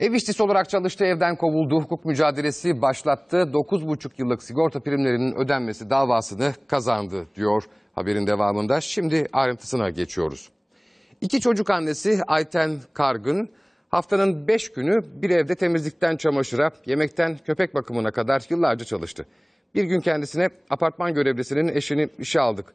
Ev işçisi olarak çalıştığı evden kovuldu. Hukuk mücadelesi başlattı. 9,5 yıllık sigorta primlerinin ödenmesi davasını kazandı diyor haberin devamında. Şimdi ayrıntısına geçiyoruz. İki çocuk annesi Ayten Kargın haftanın 5 günü bir evde temizlikten çamaşıra, yemekten köpek bakımına kadar yıllarca çalıştı. Bir gün kendisine apartman görevlisinin eşini işe aldık.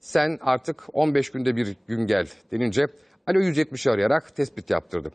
Sen artık 15 günde bir gün gel denince Alo 170'i arayarak tespit yaptırdı.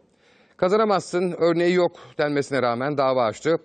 Kazanamazsın örneği yok denmesine rağmen dava açtı.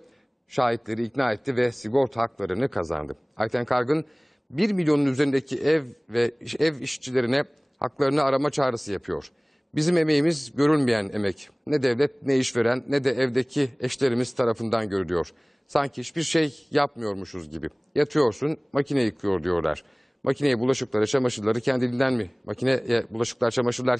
Şahitleri ikna etti ve sigorta haklarını kazandı. Ayten Kargın 1 milyonun üzerindeki ev ve ev işçilerine haklarını arama çağrısı yapıyor. Bizim emeğimiz görülmeyen emek. Ne devlet ne işveren ne de evdeki eşlerimiz tarafından görülüyor. Sanki hiçbir şey yapmıyormuşuz gibi. Yatıyorsun makine yıkıyor diyorlar. Makineye bulaşıkları, çamaşırları kendiliğinden mi? Makineye bulaşıklar, çamaşırlar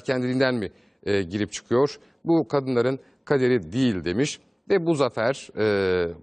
kendiliğinden mi e, girip çıkıyor? Bu kadınların kaderi değil demiş. Ve bu zafer, e,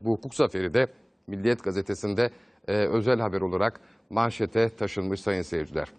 bu hukuk zaferi de Milliyet Gazetesi'nde e, özel haber olarak manşete taşınmış sayın seyirciler.